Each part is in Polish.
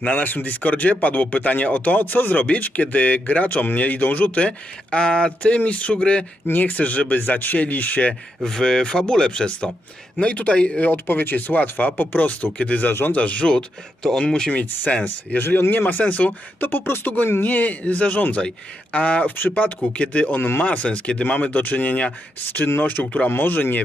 Na naszym Discordzie padło pytanie o to, co zrobić, kiedy graczom nie idą rzuty, a ty, mistrzu gry, nie chcesz, żeby zacięli się w fabule przez to. No i tutaj y, odpowiedź jest łatwa. Po prostu, kiedy zarządzasz rzut, to on musi mieć sens. Jeżeli on nie ma sensu, to po prostu go nie zarządzaj. A w przypadku, kiedy on ma sens, kiedy mamy do czynienia z czynnością, która może nie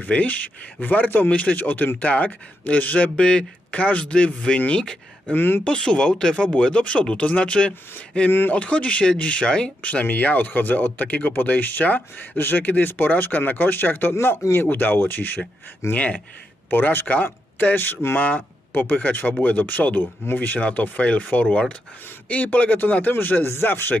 wyjść, warto myśleć o tym tak, żeby każdy wynik ym, posuwał tę fabułę do przodu. To znaczy, ym, odchodzi się dzisiaj, przynajmniej ja odchodzę od takiego podejścia, że kiedy jest porażka na kościach, to no, nie udało ci się. Nie. Porażka też ma popychać fabułę do przodu. Mówi się na to fail forward. I polega to na tym, że zawsze,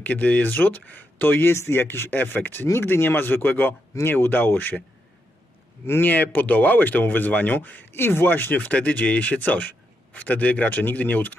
kiedy jest rzut, to jest jakiś efekt. Nigdy nie ma zwykłego nie udało się nie podołałeś temu wyzwaniu i właśnie wtedy dzieje się coś. Wtedy gracze nigdy nie utkną.